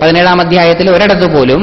പതിനേഴാം അധ്യായത്തിൽ ഒരിടത്ത് പോലും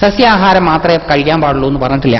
സസ്യാഹാരം മാത്രമേ കഴിക്കാൻ പാടുള്ളൂ എന്ന് പറഞ്ഞിട്ടില്ല.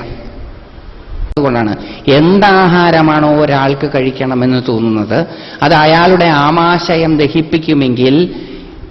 അതുകൊണ്ടാണ് എന്താഹാരമാണോ ഒരാൾക്ക് കഴിക്കണമെന്ന് തോന്നുന്നത് അത് അയാളുടെ ആമാശയം ദഹിപ്പിക്കുമെങ്കിൽ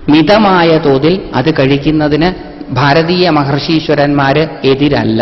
മിതമായ തോതിൽ അത് കഴിക്കുന്നതിന് ഭാരതീയ മഹർഷീശ്വരന്മാര് എതിരല്ല.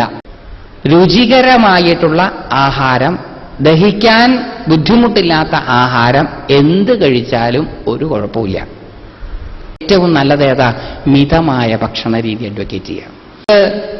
രുചികരമായിട്ടുള്ള ആഹാരം ദഹിക്കാൻ ബുദ്ധിമുട്ടില്ലാത്ത ആഹാരം എന്ത് കഴിച്ചാലും ഒരു കുഴപ്പമില്ല ഏറ്റവും നല്ലത് ഏതാ? മിതമായ ഭക്ഷണ രീതി അഡ്വക്കേറ്റ് ചെയ്യാം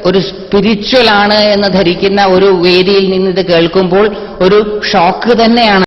ഒരു സ്പിരിച്വൽ ആണ് എന്ന് ധരിക്കുന്ന ഒരു വേദിയിൽ നിന്ന് ഇത് കേൾക്കുമ്പോൾ ഒരു ഷോക്ക് തന്നെയാണ്.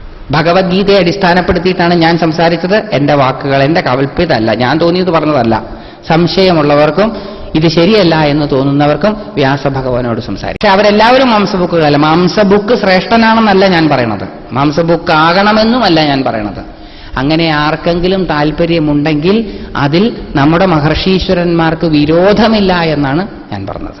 ഭഗവത്ഗീതയെ അടിസ്ഥാനപ്പെടുത്തിയിട്ടാണ് ഞാൻ സംസാരിച്ചത്. എന്റെ വാക്കുകൾ എന്റെ കവൽപ്പിതല്ല ഞാൻ തോന്നിയത് പറഞ്ഞതല്ല. സംശയമുള്ളവർക്കും ഇത് ശരിയല്ല എന്ന് തോന്നുന്നവർക്കും വ്യാസഭഗവാനോട് സംസാരിക്കും. പക്ഷെ അവരെല്ലാവരും മാംസബുക്കുകളല്ല മാംസബുക്ക് ശ്രേഷ്ഠനാണെന്നല്ല ഞാൻ പറയണത്. മാംസബുക്ക് ആകണമെന്നുമല്ല ഞാൻ പറയണത്. അങ്ങനെ ആർക്കെങ്കിലും താല്പര്യമുണ്ടെങ്കിൽ അതിൽ നമ്മുടെ മഹർഷീശ്വരന്മാർക്ക് വിരോധമില്ല എന്നാണ് ഞാൻ പറഞ്ഞത്.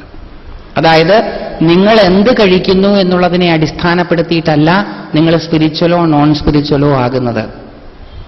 അതായത് നിങ്ങൾ എന്ത് കഴിക്കുന്നു എന്നുള്ളതിനെ അടിസ്ഥാനപ്പെടുത്തിയിട്ടല്ല നിങ്ങൾ സ്പിരിച്വലോ നോൺ സ്പിരിച്വലോ ആകുന്നത്.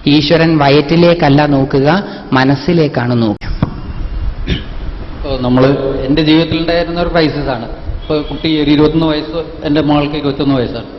ഈശ്വരൻ വയറ്റിലേക്കല്ല നോക്കുക മനസ്സിലേക്കാണ് നോക്കുക. നമ്മൾ എന്റെ ജീവിതത്തിൽ ഉണ്ടായിരുന്ന ഒരു ക്രൈസിസ് ആണ്. ഇപ്പോൾ കുട്ടി ഒരു ഇരുപത്തൊന്ന് വയസ്സ് എന്റെ മകൾക്ക് ഇരുപത്തൊന്ന് വയസ്സാണ്.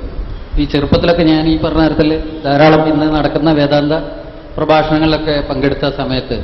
ഈ ചെറുപ്പത്തിലൊക്കെ ഞാൻ ഈ പറഞ്ഞ തരത്തിൽ ധാരാളം ഇന്ന് നടക്കുന്ന വേദാന്ത പ്രഭാഷണങ്ങളിലൊക്കെ പങ്കെടുത്ത സമയത്ത്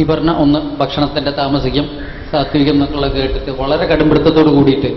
ഈ പറഞ്ഞ ഒന്ന് ഭക്ഷണത്തിന്റെ താമസിക്കും സാത്വികം എന്നൊക്കെയുള്ള കേട്ടിട്ട് വളരെ കടുംപിടുത്തത്തോട് കൂടിയിട്ട്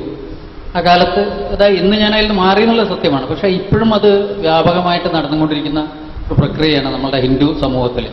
ആ കാലത്ത് അതായത് ഇന്ന് ഞാൻ അതിൽ മാറി എന്നുള്ള സത്യമാണ്. പക്ഷേ ഇപ്പോഴും അത് വ്യാപകമായിട്ട് നടന്നുകൊണ്ടിരിക്കുന്ന ഒരു പ്രക്രിയയാണ് നമ്മുടെ ഹിന്ദു സമൂഹത്തിൽ.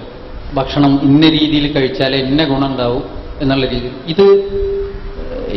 ഭക്ഷണം ഇന്ന രീതിയിൽ കഴിച്ചാൽ ഇന്ന ഗുണം ഉണ്ടാവും എന്നുള്ള രീതിയിൽ. ഇത്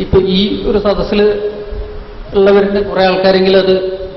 ഇപ്പൊ ഈ ഒരു സദസ്സിൽ ഉള്ളവരുടെ കുറെ ആൾക്കാരെങ്കിലും അത്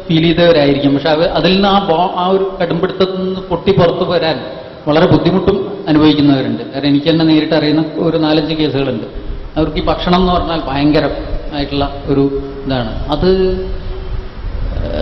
ഫീൽ ചെയ്തവരായിരിക്കും. പക്ഷെ അവർ അതിൽ നിന്ന് ആ ബോ ആ ഒരു കടുംപിടുത്തത്തിൽ നിന്ന് പൊട്ടി പുറത്തു വരാൻ വളരെ ബുദ്ധിമുട്ടും അനുഭവിക്കുന്നവരുണ്ട്. കാരണം എനിക്ക് തന്നെ നേരിട്ട് അറിയുന്ന ഒരു നാലഞ്ച് കേസുകളുണ്ട്. അവർക്ക് ഈ ഭക്ഷണം എന്ന് പറഞ്ഞാൽ ഭയങ്കര ആയിട്ടുള്ള ഒരു ഇതാണ്. അത്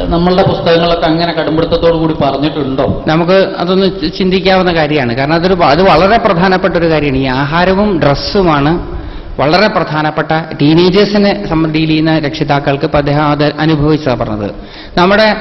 നമ്മളുടെ പുസ്തകങ്ങളൊക്കെ അങ്ങനെ കടുംപിടുത്തത്തോടു കൂടി പറഞ്ഞിട്ടുണ്ടോ? നമുക്ക് അതൊന്ന് ചിന്തിക്കാവുന്ന കാര്യമാണ്. കാരണം അതൊരു അത് വളരെ പ്രധാനപ്പെട്ട ഒരു കാര്യമാണ്. ഈ ആഹാരവും ഡ്രസ്സുമാണ് വളരെ പ്രധാനപ്പെട്ട ടീനേജേഴ്സിനെ ഡീൽ ചെയ്യുന്ന രക്ഷിതാക്കൾക്ക് ഇപ്പൊ അദ്ദേഹം അത് അനുഭവിച്ചതാണ് പറഞ്ഞത്. നമ്മുടെ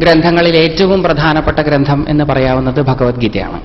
ഗ്രന്ഥങ്ങളിൽ ഏറ്റവും പ്രധാനപ്പെട്ട ഗ്രന്ഥം എന്ന് പറയാവുന്നത് ഭഗവത്ഗീതയാണ്.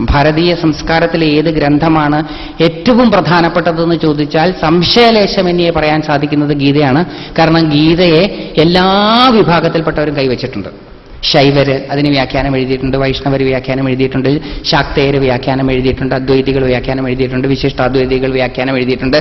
ഭാരതീയ സംസ്കാരത്തിലെ ഏത് ഗ്രന്ഥമാണ് ഏറ്റവും പ്രധാനപ്പെട്ടതെന്ന് ചോദിച്ചാൽ സംശയലേശമന്യെ പറയാൻ സാധിക്കുന്നത് ഗീതയാണ്. കാരണം ഗീതയെ എല്ലാ വിഭാഗത്തിൽപ്പെട്ടവരും കൈവച്ചിട്ടുണ്ട്. ശൈവര് അതിന് വ്യാഖ്യാനം എഴുതിയിട്ടുണ്ട് വൈഷ്ണവർ വ്യാഖ്യാനം എഴുതിയിട്ടുണ്ട് ശാക്തേയര് വ്യാഖ്യാനം എഴുതിയിട്ടുണ്ട് അദ്വൈതികൾ വ്യാഖ്യാനം എഴുതിയിട്ടുണ്ട് വിശിഷ്ടാദ്വൈതികൾ വ്യാഖ്യാനം എഴുതിയിട്ടുണ്ട്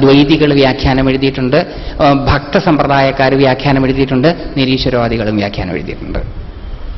ദ്വൈതികൾ വ്യാഖ്യാനം എഴുതിയിട്ടുണ്ട് ഭക്ത സമ്പ്രദായക്കാർ വ്യാഖ്യാനം എഴുതിയിട്ടുണ്ട് നിരീശ്വരവാദികളും വ്യാഖ്യാനം എഴുതിയിട്ടുണ്ട്.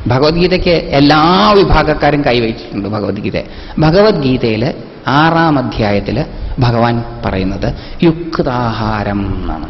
ഭഗവത്ഗീതയ്ക്ക് എല്ലാ വിഭാഗക്കാരും കൈവച്ചിട്ടുണ്ട് ഭഗവത്ഗീത. ഭഗവത്ഗീതയിൽ ആറാം അധ്യായത്തിൽ ഭഗവാൻ പറയുന്നത് യുക്താഹാരം എന്നാണ്.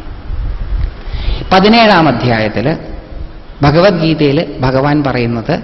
പതിനേഴാം അധ്യായത്തിൽ ഭഗവത്ഗീതയിൽ ഭഗവാൻ പറയുന്നത്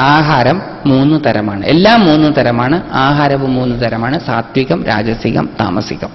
ആഹാരം മൂന്ന് തരമാണ്. എല്ലാം മൂന്ന് തരമാണ്. ആഹാരവും മൂന്ന് തരമാണ്. സാത്വികം രാജസികം താമസികം.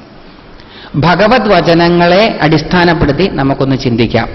ഭഗവത് വചനങ്ങളെ അടിസ്ഥാനപ്പെടുത്തി നമുക്കൊന്ന് ചിന്തിക്കാം.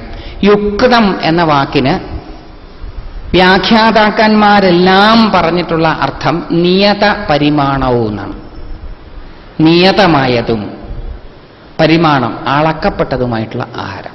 യുക്തം എന്ന വാക്കിന് വ്യാഖ്യാതാക്കന്മാരെല്ലാം പറഞ്ഞിട്ടുള്ള അർത്ഥം നിയത പരിമാണവും എന്നാണ്. നിയതമായതും പരിമാണം അളക്കപ്പെട്ടതുമായിട്ടുള്ള ആഹാരം.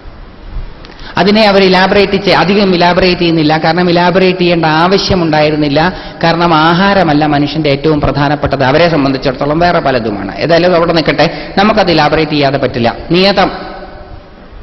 അതിനെ അവർ ഇലാബറേറ്റ് അധികം ഇലാബറേറ്റ് ചെയ്യുന്നില്ല. കാരണം ഇലാബറേറ്റ് ചെയ്യേണ്ട ആവശ്യമുണ്ടായിരുന്നില്ല കാരണം ആഹാരമല്ല മനുഷ്യന്റെ ഏറ്റവും പ്രധാനപ്പെട്ടത്. അവരെ സംബന്ധിച്ചിടത്തോളം വേറെ പലതുമാണ്. ഏതായാലും അവിടെ നിൽക്കട്ടെ. നമുക്കത് ഇലാബറേറ്റ് ചെയ്യാതെ പറ്റില്ല. നിയതം.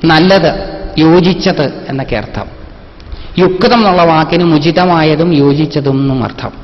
നല്ലത്. യോജിച്ചത് എന്നൊക്കെ അർത്ഥം. യുക്തം എന്നുള്ള വാക്കിന് ഉചിതമായതും യോജിച്ചതും എന്നും അർത്ഥം.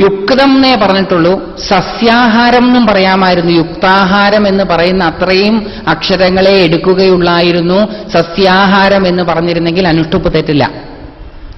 യുക്തം എന്നേ പറഞ്ഞിട്ടുള്ളൂ. സസ്യാഹാരം എന്നും പറയാമായിരുന്നു. യുക്താഹാരം എന്ന് പറയുന്ന അത്രയും അക്ഷരങ്ങളെ എടുക്കുകയുള്ളായിരുന്നു. സസ്യാഹാരം എന്ന് പറഞ്ഞിരുന്നെങ്കിൽ അനുഷ്ഠുപ്പ് തെറ്റില്ല.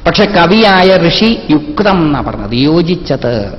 പക്ഷെ കവിയായ ഋഷി യുക്തം എന്നാ പറഞ്ഞത്. യോജിച്ചത്.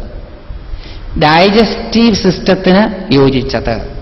ഡൈജസ്റ്റീവ് സിസ്റ്റത്തിന് യോജിച്ചത്.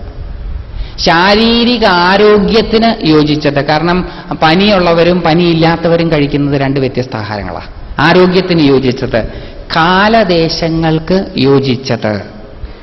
ശാരീരിക ആരോഗ്യത്തിന് യോജിച്ചത്. കാരണം പനിയുള്ളവരും പനിയില്ലാത്തവരും കഴിക്കുന്നത് രണ്ട് വ്യത്യസ്ത ആഹാരങ്ങളാണ് ആരോഗ്യത്തിന് യോജിച്ചത്. കാലദേശങ്ങൾക്ക് യോജിച്ചത്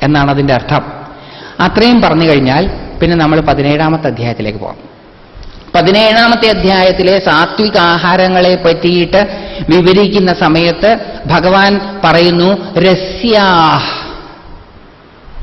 എന്നാണ് അതിന്റെ അർത്ഥം. അത്രയും പറഞ്ഞു കഴിഞ്ഞാൽ പിന്നെ നമ്മൾ പതിനേഴാമത്തെ അധ്യായത്തിലേക്ക് പോകാം പതിനേഴാമത്തെ അധ്യായത്തിലെ സാത്വിക ആഹാരങ്ങളെ പറ്റിയിട്ട് വിവരിക്കുന്ന സമയത്ത് ഭഗവാൻ പറയുന്നു രസ്യാഹ്.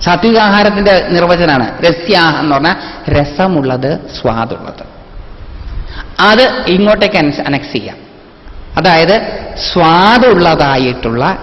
സാത്വികാഹാരത്തിന്റെ നിർവചനാണ് രസ്യാ എന്ന് പറഞ്ഞാൽ രസമുള്ളത് സ്വാദുള്ളത്. അത് ഇങ്ങോട്ടേക്ക് അനക്സ് ചെയ്യാം. അതായത് സ്വാദുള്ളതായിട്ടുള്ള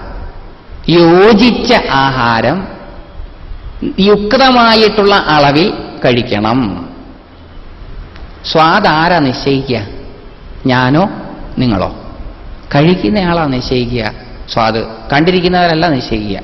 യോജിച്ച ആഹാരം യുക്തമായിട്ടുള്ള അളവിൽ കഴിക്കണം. സ്വാദാരാ നിശ്ചയിക്കുക? ഞാനോ നിങ്ങളോ? കഴിക്കുന്നയാളാ നിശ്ചയിക്കുക. സ്വാദ് കണ്ടിരിക്കുന്നവരല്ല നിശ്ചയിക്കുക.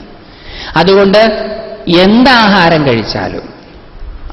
അതുകൊണ്ട് എന്താഹാരം കഴിച്ചാലും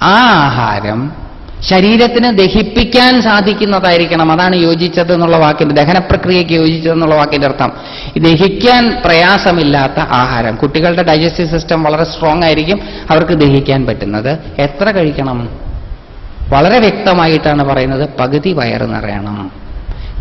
ആ ആഹാരം ശരീരത്തിന് ദഹിപ്പിക്കാൻ സാധിക്കുന്നതായിരിക്കണം. അതാണ് യോജിച്ചത് എന്നുള്ള വാക്കിന്റെ ദഹന പ്രക്രിയയ്ക്ക് യോജിച്ചത് എന്നുള്ള വാക്കിന്റെ അർത്ഥം. ദഹിക്കാൻ പ്രയാസമില്ലാത്ത ആഹാരം. കുട്ടികളുടെ ഡൈജസ്റ്റീവ് സിസ്റ്റം വളരെ സ്ട്രോങ് ആയിരിക്കും അവർക്ക് ദഹിക്കാൻ പറ്റുന്നത്. എത്ര കഴിക്കണം? വളരെ വ്യക്തമായിട്ടാണ് പറയുന്നത്. പകുതി വയറ് നിറയണം.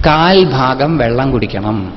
കാൽ ഭാഗം വെള്ളം കുടിക്കണം.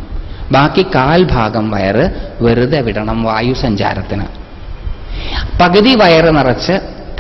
ബാക്കി കാൽ ഭാഗം വയറ് വെറുതെ വിടണം വായു സഞ്ചാരത്തിന്. പകുതി വയറ് നിറച്ച്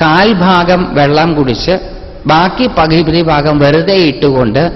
കാൽ ഭാഗം വെള്ളം കുടിച്ച് ബാക്കി പകുതി ഭാഗം വെറുതെ ഇട്ടുകൊണ്ട്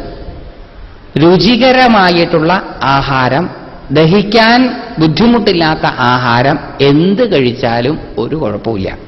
രുചികരമായിട്ടുള്ള ആഹാരം ദഹിക്കാൻ ബുദ്ധിമുട്ടില്ലാത്ത ആഹാരം എന്ത് കഴിച്ചാലും ഒരു കുഴപ്പമില്ല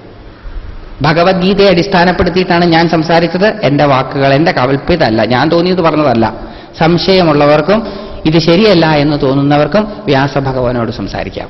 ഭഗവത്ഗീതയെ അടിസ്ഥാനപ്പെടുത്തിയിട്ടാണ് ഞാൻ സംസാരിച്ചത്. എന്റെ വാക്കുകൾ എന്റെ കവൽപ്പിതല്ല ഞാൻ തോന്നിയത് പറഞ്ഞതല്ല. സംശയമുള്ളവർക്കും ഇത് ശരിയല്ല എന്ന് തോന്നുന്നവർക്കും വ്യാസഭഗവാനോട് സംസാരിക്കാം.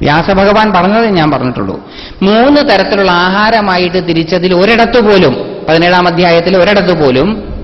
വ്യാസഭഗവാൻ പറഞ്ഞത് ഞാൻ പറഞ്ഞിട്ടുള്ളൂ. മൂന്ന് തരത്തിലുള്ള ആഹാരമായിട്ട് തിരിച്ചതിൽ ഒരിടത്തു പോലും പതിനേഴാം അധ്യായത്തിൽ ഒരിടത്ത് പോലും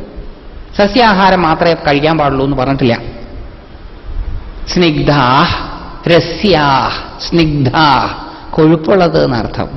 സസ്യാഹാരം മാത്രമേ കഴിക്കാൻ പാടുള്ളൂ എന്ന് പറഞ്ഞിട്ടില്ല. സ്നിഗ്ധാ രസ്യാ സ്നിഗ്ധാ കൊഴുപ്പുള്ളത് എന്നർത്ഥം.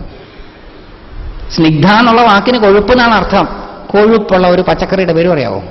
സ്നിഗ്ധ എന്നുള്ള വാക്കിന് കൊഴുപ്പ് എന്നാണ് അർത്ഥം. കൊഴുപ്പുള്ള ഒരു പച്ചക്കറിയുടെ പേര് പറയാവോ?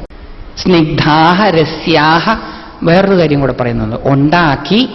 സ്നിഗ്ധാഹ രസ്യാഹ വേറൊരു കാര്യം കൂടെ പറയുന്നുണ്ട്. ഉണ്ടാക്കി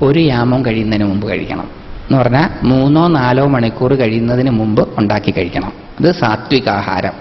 ഒരു യാമം കഴിയുന്നതിന് മുമ്പ് കഴിക്കണം. എന്ന് പറഞ്ഞാൽ മൂന്നോ നാലോ മണിക്കൂർ കഴിയുന്നതിന് മുമ്പ് ഉണ്ടാക്കി കഴിക്കണം. അത് സാത്വിക ആഹാരം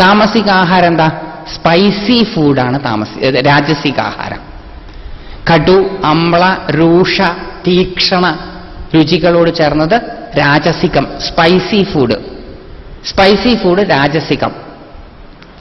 താമസിക ആഹാരം എന്താ സ്പൈസി ഫുഡാണ് താമസി രാജസിക ആഹാരം കടു അമ്ല രൂഷ തീക്ഷണ രുചികളോട് ചേർന്നത് രാജസികം സ്പൈസി ഫുഡ് സ്പൈസി ഫുഡ് രാജസികം.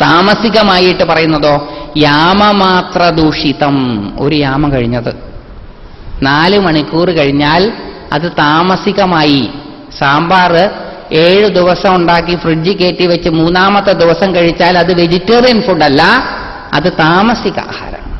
താമസികമായിട്ട് പറയുന്നതോ യാമമാത്ര ദൂഷിതം ഒരു യാമം കഴിഞ്ഞത്. നാല് മണിക്കൂർ കഴിഞ്ഞാൽ അത് താമസികമായി. സാമ്പാർ ഏഴ് ദിവസം ഉണ്ടാക്കി ഫ്രിഡ്ജിൽ കയറ്റി വെച്ച് മൂന്നാമത്തെ ദിവസം കഴിച്ചാൽ അത് വെജിറ്റേറിയൻ ഫുഡല്ല അത് താമസിക ആഹാരം.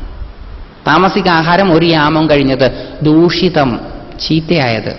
താമസിക ആഹാരം ഒരു യാമം കഴിഞ്ഞത് ദൂഷിതം ചീത്തയായത്.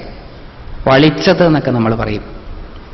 വളിച്ചത് എന്നൊക്കെ നമ്മൾ പറയും.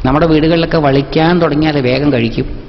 നമ്മുടെ വീടുകളിലൊക്കെ വളിക്കാൻ തുടങ്ങിയാൽ വേഗം കഴിക്കും.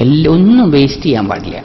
എല്ലാം ഒന്നും വേസ്റ്റ് ചെയ്യാൻ പാടില്ല.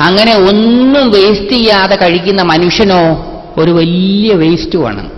അങ്ങനെ ഒന്നും വേസ്റ്റ് ചെയ്യാതെ കഴിക്കുന്ന മനുഷ്യനോ ഒരു വലിയ വേസ്റ്റുമാണ്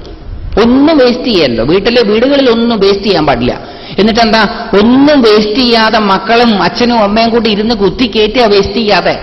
ഒന്നും വേസ്റ്റ് ചെയ്യല്ലോ. വീട്ടിലെ വീടുകളിൽ ഒന്നും വേസ്റ്റ് ചെയ്യാൻ പാടില്ല. എന്നിട്ട് എന്താ ഒന്നും വേസ്റ്റ് ചെയ്യാതെ മക്കളും അച്ഛനും അമ്മയും കൂടി ഇരുന്ന് കുത്തി കയറ്റുക വേസ്റ്റ് ചെയ്യാതെ.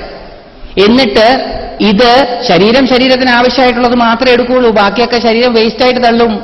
എന്നിട്ട് ഇത് ശരീരം ശരീരത്തിന് ആവശ്യമായിട്ടുള്ളത് മാത്രമേ എടുക്കുകയുള്ളൂ. ബാക്കിയൊക്കെ ശരീരം വേസ്റ്റ് ആയിട്ട് തള്ളും.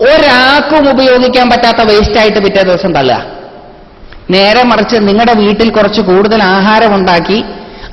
ഒരാൾക്കും ഉപയോഗിക്കാൻ പറ്റാത്ത വേസ്റ്റ് ആയിട്ട് പിറ്റേ ദിവസം തള്ളുക. നേരെ മറിച്ച് നിങ്ങളുടെ വീട്ടിൽ കുറച്ച് കൂടുതൽ ആഹാരം ഉണ്ടാക്കി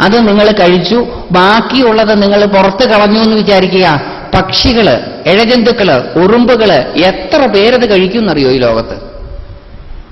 അത് നിങ്ങൾ കഴിച്ചു. ബാക്കിയുള്ളത് നിങ്ങൾ പുറത്ത് കളഞ്ഞു എന്ന് വിചാരിക്കുക. പക്ഷികൾ ഇഴജന്തുക്കൾ ഉറുമ്പുകൾ എത്ര പേരത് കഴിക്കും എന്നറിയോ ഈ ലോകത്ത്?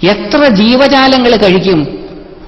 എത്ര ജീവജാലങ്ങൾ കഴിക്കും?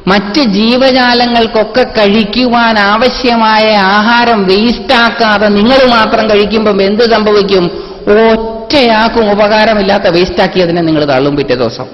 മറ്റ് ജീവജാലങ്ങൾക്കൊക്കെ കഴിക്കുവാൻ ആവശ്യമായ ആഹാരം വേസ്റ്റാക്കാതെ നിങ്ങൾ മാത്രം കഴിക്കുമ്പം എന്ത് സംഭവിക്കും? ഒറ്റയാക്കും ഉപകാരമില്ലാത്ത വേസ്റ്റാക്കിയതിനെ നിങ്ങൾ തള്ളും പിറ്റേ ദിവസം.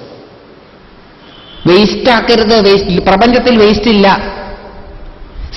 വേസ്റ്റാക്കരുത് വേസ്റ്റ് പ്രപഞ്ചത്തിൽ വേസ്റ്റ് ഇല്ല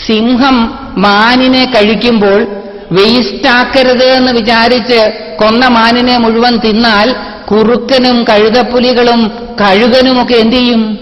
സിംഹം മാനിനെ കഴിക്കുമ്പോൾ വേസ്റ്റാക്കരുത് എന്ന് വിചാരിച്ച് കൊന്ന മാനിനെ മുഴുവൻ തിന്നാൽ കുറുക്കനും കഴുതപ്പുലികളും കഴുകനുമൊക്കെ എന്തു ചെയ്യും?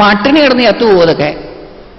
പട്ടിണി കിടന്ന് എത്തുപോകും അതൊക്കെ.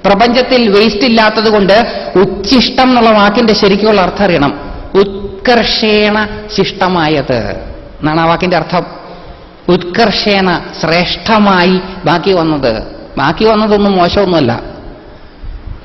പ്രപഞ്ചത്തിൽ വേസ്റ്റ് ഇല്ലാത്തത് കൊണ്ട് ഉച്ഛിഷ്ടം എന്നുള്ള വാക്കിന്റെ ശരിക്കുള്ള അർത്ഥം അറിയണം. ഉത്കർഷേണ ശിഷ്ടമായത്. എന്നാണ് ആ വാക്കിന്റെ അർത്ഥം. ഉത്കർഷേണ ശ്രേഷ്ഠമായി ബാക്കി വന്നത്. ബാക്കി വന്നതൊന്നും മോശമൊന്നുമല്ല.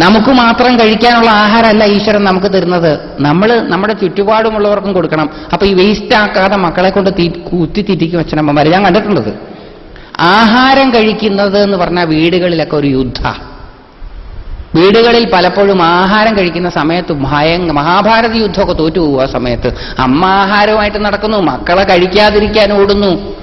നമുക്ക് മാത്രം കഴിക്കാനുള്ള ആഹാരമല്ല ഈശ്വരൻ നമുക്ക് തരുന്നത്. നമ്മൾ നമ്മുടെ ചുറ്റുപാടുമുള്ളവർക്കും കൊടുക്കണം. അപ്പൊ ഈ വേസ്റ്റ് ആക്കാതെ മക്കളെ കൊണ്ട് തീ കുത്തി തീറ്റിക്കും അച്ഛനമ്മമാരെ ഞാൻ കണ്ടിട്ടുള്ളത്. ആഹാരം കഴിക്കുന്നത് എന്ന് പറഞ്ഞാൽ വീടുകളിലൊക്കെ ഒരു യുദ്ധ. വീടുകളിൽ പലപ്പോഴും ആഹാരം കഴിക്കുന്ന സമയത്ത് ഭയ മഹാഭാരത യുദ്ധമൊക്കെ തോറ്റുപോകും ആ സമയത്ത്. അമ്മ ആഹാരമായിട്ട് നടക്കുന്നു മക്കളെ കഴിക്കാതിരിക്കാൻ ഓടുന്നു.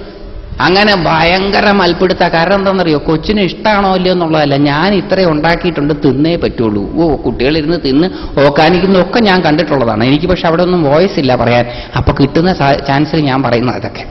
അങ്ങനെ ഭയങ്കര മൽപ്പിടുത്ത കാരണം എന്താണെന്നറിയോ? കൊച്ചിന് ഇഷ്ടമാണോ ഇല്ലയോ എന്നുള്ളതല്ല. ഞാൻ ഇത്രയും ഉണ്ടാക്കിയിട്ടുണ്ട് തിന്നേ പറ്റുള്ളൂ. ഓ കുട്ടികളിരുന്ന് തിന്ന് ഓക്കാനിക്കുന്ന ഒക്കെ ഞാൻ കണ്ടിട്ടുള്ളതാണ്. എനിക്ക് പക്ഷെ അവിടെ ഒന്നും വോയിസ് ഇല്ല പറയാൻ. അപ്പൊ കിട്ടുന്ന ചാൻസിൽ ഞാൻ പറയുന്ന അതൊക്കെ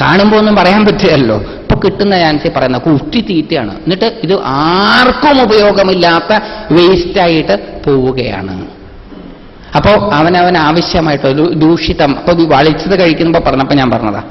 കാണുമ്പോൾ ഒന്നും പറയാൻ പറ്റില്ലല്ലോ. ഇപ്പൊ കിട്ടുന്ന ചാൻസിൽ പറയുന്ന കുറ്റി തീറ്റയാണ്. എന്നിട്ട് ഇത് ആർക്കും ഉപയോഗമില്ലാത്ത വേസ്റ്റായിട്ട് പോവുകയാണ്. അപ്പോൾ അവനവൻ ആവശ്യമായിട്ട് ഒരു ദൂഷിതം. അപ്പൊ വളിച്ചത് കഴിക്കുമ്പോൾ പറഞ്ഞപ്പോൾ ഞാൻ പറഞ്ഞതാ.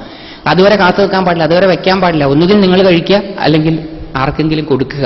അതുവരെ കാത്തു വെക്കാൻ പാടില്ല അതുവരെ വെക്കാൻ പാടില്ല. ഒന്നുകിൽ നിങ്ങൾ കഴിക്കുക അല്ലെങ്കിൽ ആർക്കെങ്കിലും കൊടുക്കുക.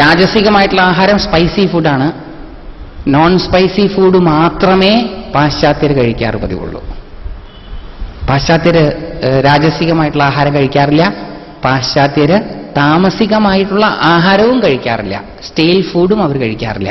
രാജസികമായിട്ടുള്ള ആഹാരം സ്പൈസി ഫുഡാണ് നോൺ സ്പൈസി ഫുഡ് മാത്രമേ പാശ്ചാത്യർ കഴിക്കാറ് പതിവുള്ളൂ. പാശ്ചാത്യര് രാജസികമായിട്ടുള്ള ആഹാരം കഴിക്കാറില്ല. പാശ്ചാത്യര് താമസികമായിട്ടുള്ള ആഹാരവും കഴിക്കാറില്ല. സ്റ്റേൽ ഫുഡും അവർ കഴിക്കാറില്ല.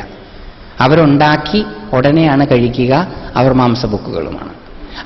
അവരുണ്ടാക്കി ഉടനെയാണ് കഴിക്കുക. അവർ മാംസബുക്കുകളുമാണ്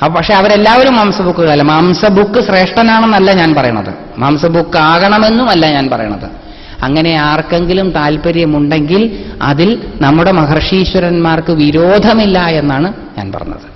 പക്ഷെ അവരെല്ലാവരും മാംസബുക്കുകളല്ല മാംസബുക്ക് ശ്രേഷ്ഠനാണെന്നല്ല ഞാൻ പറയണത്. മാംസബുക്ക് ആകണമെന്നുമല്ല ഞാൻ പറയണത്. അങ്ങനെ ആർക്കെങ്കിലും താല്പര്യമുണ്ടെങ്കിൽ അതിൽ നമ്മുടെ മഹർഷീശ്വരന്മാർക്ക് വിരോധമില്ല എന്നാണ് ഞാൻ പറഞ്ഞത്.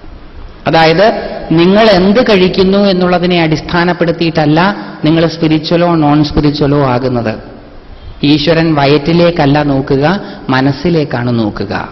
അതായത് നിങ്ങൾ എന്ത് കഴിക്കുന്നു എന്നുള്ളതിനെ അടിസ്ഥാനപ്പെടുത്തിയിട്ടല്ല നിങ്ങൾ സ്പിരിച്വലോ നോൺ സ്പിരിച്വലോ ആകുന്നത്. ഈശ്വരൻ വയറ്റിലേക്കല്ല നോക്കുക മനസ്സിലേക്കാണ് നോക്കുക.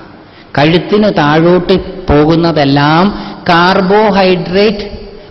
കഴുത്തിന് താഴോട്ട് പോകുന്നതെല്ലാം കാർബോഹൈഡ്രേറ്റ്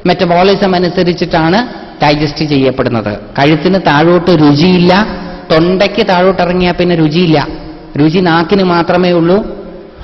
മെറ്റബോളിസം അനുസരിച്ചിട്ടാണ് ഡൈജസ്റ്റ് ചെയ്യപ്പെടുന്നത്. കഴുത്തിന് താഴോട്ട് രുചിയില്ല തൊണ്ടയ്ക്ക് താഴോട്ട് ഇറങ്ങിയാൽ പിന്നെ രുചിയില്ല. രുചി നാക്കിന് മാത്രമേ ഉള്ളൂ.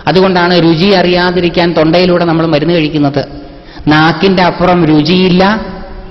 അതുകൊണ്ടാണ് രുചി അറിയാതിരിക്കാൻ തൊണ്ടയിലൂടെ നമ്മൾ മരുന്ന് കഴിക്കുന്നത്. നാക്കിന്റെ അപ്പുറം രുചിയില്ല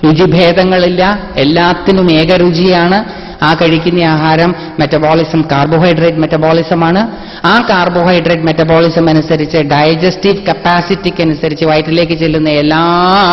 രുചിഭേദങ്ങളില്ല എല്ലാത്തിനും ഏകരുചിയാണ് ആ കഴിക്കുന്ന ആഹാരം മെറ്റബോളിസം കാർബോഹൈഡ്രേറ്റ് മെറ്റബോളിസമാണ് ആ കാർബോഹൈഡ്രേറ്റ് മെറ്റബോളിസം അനുസരിച്ച് ഡൈജസ്റ്റീവ് കപ്പാസിറ്റിക്ക് അനുസരിച്ച് വയറ്റിലേക്ക് ചെല്ലുന്ന എല്ലാ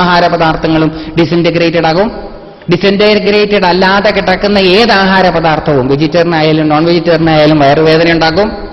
ആഹാര പദാർത്ഥങ്ങളും ഡിസിന്റഗ്രേറ്റഡ് ആകും. ഡിസിന്റഗ്രേറ്റഡ് അല്ലാതെ കിടക്കുന്ന ഏത് ആഹാര പദാർത്ഥവും വെജിറ്റേറിയൻ ആയാലും നോൺ വെജിറ്റേറിയൻ ആയാലും വയറുവേദന ഉണ്ടാകും.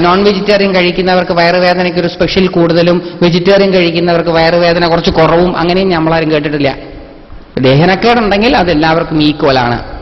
നോൺ വെജിറ്റേറിയൻ കഴിക്കുന്നവർക്ക് വയറുവേദനയ്ക്ക് ഒരു സ്പെഷ്യൽ കൂടുതലും വെജിറ്റേറിയൻ കഴിക്കുന്നവർക്ക് വയറുവേദന കുറച്ച് കുറവും അങ്ങനെയും നമ്മളാരും കേട്ടിട്ടില്ല. ദഹനക്കേടുണ്ടെങ്കിൽ അതെല്ലാവർക്കും ഈക്വലാണ്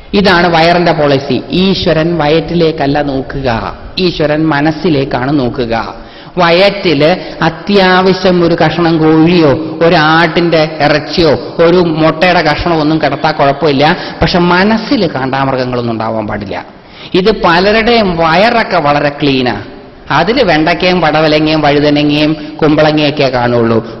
ഇതാണ് വയറിന്റെ പോളിസി ഈശ്വരൻ വയറ്റിലേക്കല്ല നോക്കുക. ഈശ്വരൻ മനസ്സിലേക്കാണ് നോക്കുക. വയറ്റിൽ അത്യാവശ്യം ഒരു കഷണം കോഴിയോ ഒരു ആട്ടിന്റെ ഇറച്ചിയോ ഒരു മുട്ടയുടെ കഷണമോ ഒന്നും കിടത്താൽ കുഴപ്പമില്ല. പക്ഷെ മനസ്സിൽ കാണ്ടാമൃഗങ്ങളൊന്നും ഉണ്ടാവാൻ പാടില്ല. ഇത് പലരുടെയും വയറൊക്കെ വളരെ ക്ലീനാ അതിൽ വെണ്ടക്കയും പടവലങ്ങയും വഴുതനങ്ങയും കുമ്പളങ്ങയൊക്കെ കാണുള്ളൂ.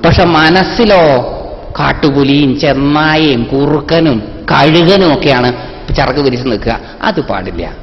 പക്ഷെ മനസ്സിലോ കാട്ടുപുലിയും ചെന്നായയും കുറുക്കനും കഴുകനും ഒക്കെയാണ് ചറക്ക് വിരിച്ച് നിൽക്കുക അത് പാടില്ല.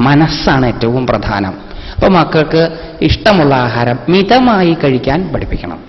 മനസ്സാണ് ഏറ്റവും പ്രധാനം. അപ്പൊ മക്കൾക്ക് ഇഷ്ടമുള്ള ആഹാരം മിതമായി കഴിക്കാൻ പഠിപ്പിക്കണം.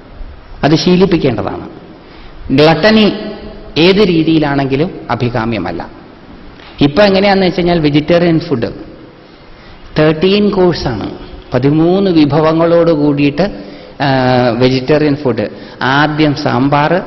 അത് ശീലിപ്പിക്കേണ്ടതാണ്. ഗ്ലട്ടനി ഏത് രീതിയിലാണെങ്കിലും അഭികാമ്യമല്ല. ഇപ്പൊ എങ്ങനെയാന്ന് വെച്ച് കഴിഞ്ഞാൽ വെജിറ്റേറിയൻ ഫുഡ്. തേർട്ടീൻ കോഴ്സാണ്. പതിമൂന്ന് വിഭവങ്ങളോട് കൂടിയിട്ട് വെജിറ്റേറിയൻ ഫുഡ്. ആദ്യം സാമ്പാർ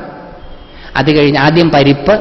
അത് കഴിഞ്ഞ് ആദ്യം പരിപ്പ്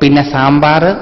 പിന്നെ സാമ്പാർ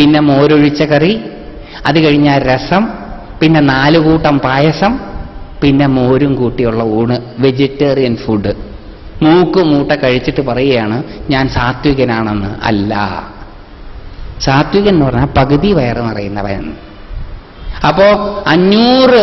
പിന്നെ മോരൊഴിച്ച കറി അത് കഴിഞ്ഞാൽ രസം പിന്നെ നാല് കൂട്ടം പായസം പിന്നെ മോരും കൂട്ടിയുള്ള ഊണ് വെജിറ്റേറിയൻ ഫുഡ് മൂക്ക് മൂട്ട കഴിച്ചിട്ട് പറയുകയാണ് ഞാൻ സാത്വികനാണെന്ന് അല്ല. സാത്വികൻ എന്ന് പറഞ്ഞാൽ പകുതി വയറ് നിറയുന്നവൻ. അപ്പോ അഞ്ഞൂറ്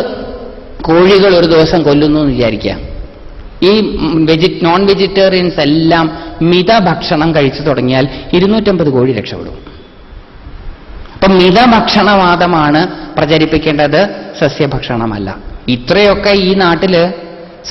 കോഴികൾ ഒരു ദിവസം കൊല്ലുന്നു എന്ന് വിചാരിക്കാം ഈ വെജി നോൺ വെജിറ്റേറിയൻസ് എല്ലാം മിത ഭക്ഷണം കഴിച്ചു തുടങ്ങിയാൽ ഇരുന്നൂറ്റമ്പത് കോഴി രക്ഷപ്പെടും. അപ്പൊ മിതഭക്ഷണവാദമാണ് പ്രചരിപ്പിക്കേണ്ടത് സസ്യഭക്ഷണമല്ല. ഇത്രയൊക്കെ ഈ നാട്ടിൽ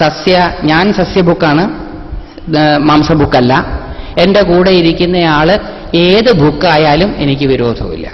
സസ്യ ഞാൻ സസ്യബുക്കാണ് മാംസ ബുക്കല്ല. എന്റെ കൂടെ ഇരിക്കുന്നയാൾ ഏത് ബുക്കായാലും എനിക്ക് വിരോധമില്ല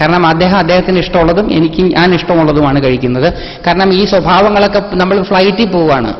കാരണം അദ്ദേഹം അദ്ദേഹത്തിന് ഇഷ്ടമുള്ളതും എനിക്ക് ഞാൻ ഇഷ്ടമുള്ളതുമാണ് കഴിക്കുന്നത്. കാരണം ഈ സ്വഭാവങ്ങളൊക്കെ നമ്മൾ ഫ്ലൈറ്റിൽ പോവാണ്.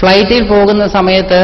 ഫ്ലൈറ്റിൽ പോകുന്ന സമയത്ത്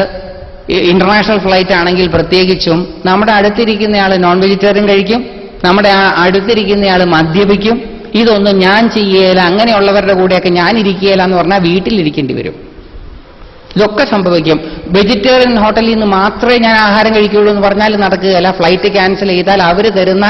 ഇന്റർനാഷണൽ ഫ്ലൈറ്റ് ആണെങ്കിൽ പ്രത്യേകിച്ചും നമ്മുടെ അടുത്തിരിക്കുന്നയാൾ നോൺ വെജിറ്റേറിയൻ കഴിക്കും നമ്മുടെ ആ അടുത്തിരിക്കുന്നയാൾ മദ്യപിക്കും. ഇതൊന്നും ഞാൻ ചെയ്യേല അങ്ങനെയുള്ളവരുടെ കൂടെയൊക്കെ ഞാൻ ഇരിക്കുകയില്ല എന്ന് പറഞ്ഞാൽ വീട്ടിലിരിക്കേണ്ടി വരും. ഇതൊക്കെ സംഭവിക്കും. വെജിറ്റേറിയൻ ഹോട്ടലിൽ നിന്ന് മാത്രമേ ഞാൻ ആഹാരം കഴിക്കുകയുള്ളൂ എന്ന് പറഞ്ഞാൽ നടക്കുകയില്ല. ഫ്ലൈറ്റ് ക്യാൻസൽ ചെയ്താൽ അവർ തരുന്ന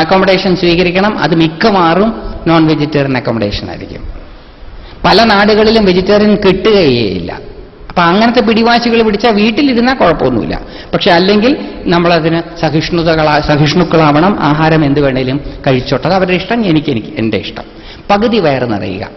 അക്കോമഡേഷൻ സ്വീകരിക്കണം. അത് മിക്കവാറും നോൺ വെജിറ്റേറിയൻ അക്കോമഡേഷൻ ആയിരിക്കും. പല നാടുകളിലും വെജിറ്റേറിയൻ കിട്ടുകയേയില്ല അപ്പൊ അങ്ങനത്തെ പിടിവാശികൾ പിടിച്ചാൽ വീട്ടിലിരുന്നാൽ കുഴപ്പമൊന്നുമില്ല. പക്ഷെ അല്ലെങ്കിൽ നമ്മളതിന് സഹിഷ്ണുതകളാ സഹിഷ്ണുക്കളാവണം ആഹാരം എന്ത് വേണേലും കഴിച്ചോട്ടത് അവരുടെ ഇഷ്ടം എനിക്ക് എനിക്ക് എന്റെ ഇഷ്ടം. പകുതി വയറ് നിറയുക.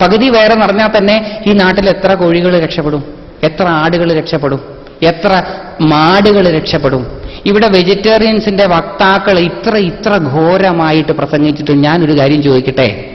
പകുതി വയറ് നിറഞ്ഞാൽ തന്നെ ഈ നാട്ടിൽ എത്ര കോഴികൾ രക്ഷപ്പെടും? എത്ര ആടുകൾ രക്ഷപ്പെടും? എത്ര മാടുകൾ രക്ഷപ്പെടും? ഇവിടെ വെജിറ്റേറിയൻസിന്റെ വക്താക്കൾ ഇത്ര ഇത്ര ഘോരമായിട്ട് പ്രസംഗിച്ചിട്ട് ഞാനൊരു കാര്യം ചോദിക്കട്ടെ?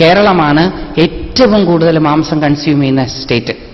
കേരളമാണ് ഏറ്റവും കൂടുതൽ മാംസം കൺസ്യൂം ചെയ്യുന്ന സ്റ്റേറ്റ്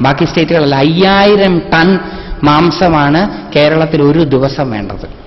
ബാക്കി സ്റ്റേറ്റുകളല്ല. അയ്യായിരം ടൺ മാംസമാണ് കേരളത്തിൽ ഒരു ദിവസം വേണ്ടത്.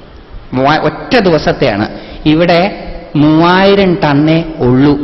ഒറ്റ ദിവസത്തെയാണ്. ഇവിടെ മൂവായിരം ടണ്ണേ ഉള്ളൂ.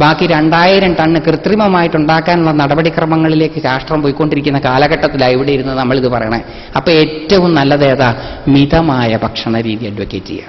ബാക്കി രണ്ടായിരം ടണ്ണ് കൃത്രിമമായിട്ടുണ്ടാക്കാനുള്ള നടപടിക്രമങ്ങളിലേക്ക് രാഷ്ട്രം പോയിക്കൊണ്ടിരിക്കുന്ന കാലഘട്ടത്തിലാണ് ഇവിടെ ഇരുന്ന് നമ്മളിത് പറയണേ. അപ്പൊ ഏറ്റവും നല്ലത് ഏതാ? മിതമായ ഭക്ഷണ രീതി അഡ്വക്കേറ്റ് ചെയ്യുക.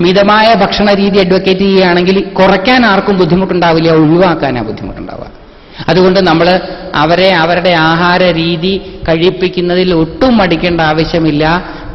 മിതമായ ഭക്ഷണ രീതി അഡ്വക്കേറ്റ് ചെയ്യുകയാണെങ്കിൽ കുറയ്ക്കാൻ ആർക്കും ബുദ്ധിമുട്ടുണ്ടാവില്ല ഒഴിവാക്കാനാ ബുദ്ധിമുട്ടുണ്ടാവുക. അതുകൊണ്ട് നമ്മൾ അവരെ അവരുടെ ആഹാര രീതി കഴിപ്പിക്കുന്നതിൽ ഒട്ടും മടിക്കേണ്ട ആവശ്യമില്ല.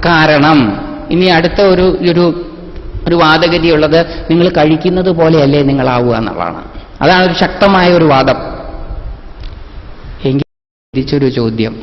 കാരണം ഇനി അടുത്ത ഒരു ഒരു ഒരു വാദഗതിയുള്ളത് നിങ്ങൾ കഴിക്കുന്നത് പോലെയല്ലേ നിങ്ങളാവുക എന്നുള്ളതാണ്. അതാണ് ഒരു ശക്തമായ ഒരു വാദം. എങ്കിൽ തിരിച്ചൊരു ചോദ്യം.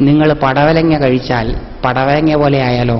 നിങ്ങൾ പടവലങ്ങ കഴിച്ചാൽ പടവലങ്ങ പോലെ ആയാലോ?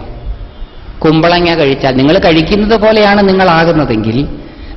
കുമ്പളങ്ങ കഴിച്ചാൽ നിങ്ങൾ കഴിക്കുന്നത് പോലെയാണ് നിങ്ങളാകുന്നതെങ്കിൽ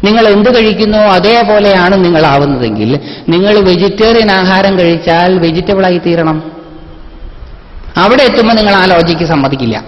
നിങ്ങൾ എന്ത് കഴിക്കുന്നോ അതേപോലെയാണ് നിങ്ങളാവുന്നതെങ്കിൽ നിങ്ങൾ വെജിറ്റേറിയൻ ആഹാരം കഴിച്ചാൽ വെജിറ്റബിളായി തീരണം. അവിടെ എത്തുമ്പോൾ നിങ്ങൾ ആ ലോജിക്ക് സമ്മതിക്കില്ല.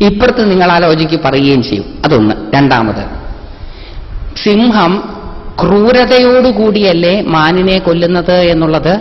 ഇപ്പുറത്ത് നിങ്ങൾ ആ ലോജിക്ക് പറയുകയും ചെയ്യും. അതൊന്ന്. രണ്ടാമത് സിംഹം ക്രൂരതയോടുകൂടിയല്ലേ മാനിനെ കൊല്ലുന്നത് എന്നുള്ളത്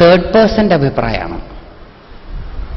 തേർഡ് പേഴ്സന്റെ അഭിപ്രായമാണ്.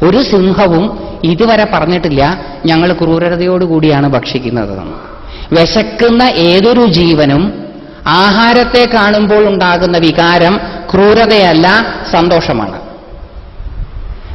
ഒരു സിംഹവും ഇതുവരെ പറഞ്ഞിട്ടില്ല ഞങ്ങൾ ക്രൂരതയോടുകൂടിയാണ് ഭക്ഷിക്കുന്നതെന്ന്. വിശക്കുന്ന ഏതൊരു ജീവനും ആഹാരത്തെ കാണുമ്പോൾ ഉണ്ടാകുന്ന വികാരം ക്രൂരതയല്ല സന്തോഷമാണ്.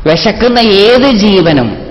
വിശക്കുന്ന ഏത് ജീവനും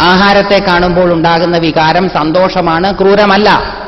ആഹാരത്തെ കാണുമ്പോൾ ഉണ്ടാകുന്ന വികാരം സന്തോഷമാണ് ക്രൂരമല്ല.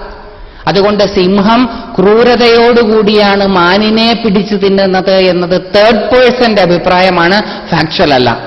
അതുകൊണ്ട് സിംഹം ക്രൂരതയോടുകൂടിയാണ് മാനിനെ പിടിച്ചു തിന്നുന്നത് എന്നത് തേർഡ് പേഴ്സന്റെ അഭിപ്രായമാണ് ഫാക്ച്വൽ അല്ല.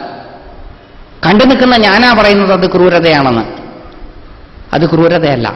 കണ്ടു നിൽക്കുന്ന ഞാനാ പറയുന്നത് അത് ക്രൂരതയാണെന്ന്. അത് ക്രൂരതയല്ല.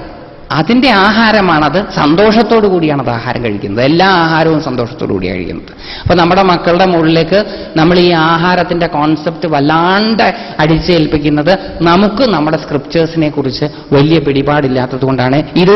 അതിന്റെ ആഹാരമാണത് സന്തോഷത്തോടു കൂടിയാണ് അത് ആഹാരം കഴിക്കുന്നത്. എല്ലാ ആഹാരവും സന്തോഷത്തോടു കൂടിയാണ് കഴിക്കുന്നത്. അപ്പൊ നമ്മുടെ മക്കളുടെ മുകളിലേക്ക് നമ്മൾ ഈ ആഹാരത്തിന്റെ കോൺസെപ്റ്റ് വല്ലാണ്ട് അടിച്ചേൽപ്പിക്കുന്നത് നമുക്ക് നമ്മുടെ സ്ക്രിപ്റ്റേഴ്സിനെ കുറിച്ച് വലിയ പിടിപാടില്ലാത്തത് കൊണ്ടാണ്. ഇത്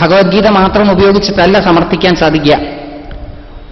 ഭഗവത്ഗീത മാത്രം ഉപയോഗിച്ചിട്ടല്ല സമർത്ഥിക്കാൻ സാധിക്കുക.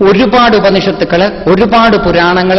ഒരുപാട് ഉപനിഷത്തുക്കൾ ഒരുപാട് പുരാണങ്ങൾ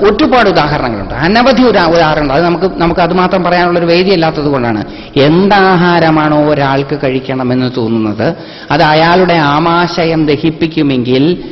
ഒരുപാട് ഉദാഹരണങ്ങളുണ്ട്. അനവധി ഉദാ- ഉദാഹരണങ്ങൾ. അത് നമുക്ക് നമുക്ക് അത് മാത്രം ഒരു വേദിയല്ലാത്തത് കൊണ്ടാണ്. എന്താഹാരമാണോ ഒരാൾക്ക് കഴിക്കണമെന്ന് തോന്നുന്നത്? അത് അയാളുടെ ആമാശയം ദഹിപ്പിക്കുമെങ്കിൽ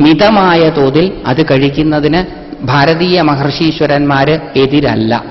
മിതമായ തോതിൽ അത് കഴിക്കുന്നതിന് ഭാരതീയ മഹർഷീശ്വരന്മാര് എതിരല്ല.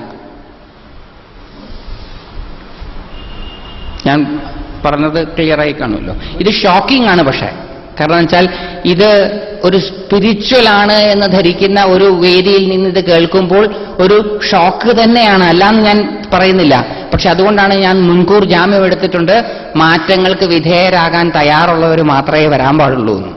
ഞാൻ പറഞ്ഞത് ക്ലിയറായി കാണുമല്ലോ. ഇത് ഷോക്കിംഗ് ആണ് പക്ഷേ. കാരണം വെച്ചാൽ ഇത് ഒരു സ്പിരിച്വൽ ആണ് എന്ന് ധരിക്കുന്ന ഒരു വേദിയിൽ നിന്ന് ഇത് കേൾക്കുമ്പോൾ ഒരു ഷോക്ക് തന്നെയാണ്. അല്ലാന്ന് ഞാൻ പറയുന്നില്ല. പക്ഷെ അതുകൊണ്ടാണ് ഞാൻ മുൻകൂർ ജാമ്യം എടുത്തിട്ടുണ്ട്. മാറ്റങ്ങൾക്ക് വിധേയരാകാൻ തയ്യാറുള്ളവർ മാത്രമേ വരാൻ പാടുള്ളൂ എന്ന്.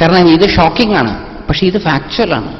കാരണം ഇത് ഷോക്കിംഗ് ആണ്. പക്ഷെ ഇത് ഫാക്ച്വൽ ആണ്.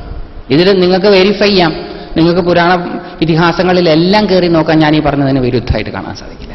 ഇതിൽ നിങ്ങൾക്ക് വെരിഫൈ ചെയ്യാം. നിങ്ങൾക്ക് പുരാണ ഇതിഹാസങ്ങളിലെല്ലാം കയറി നോക്കാൻ ഞാൻ ഈ പറഞ്ഞതിന് വിരുദ്ധമായിട്ട് കാണാൻ സാധിക്കില്ല.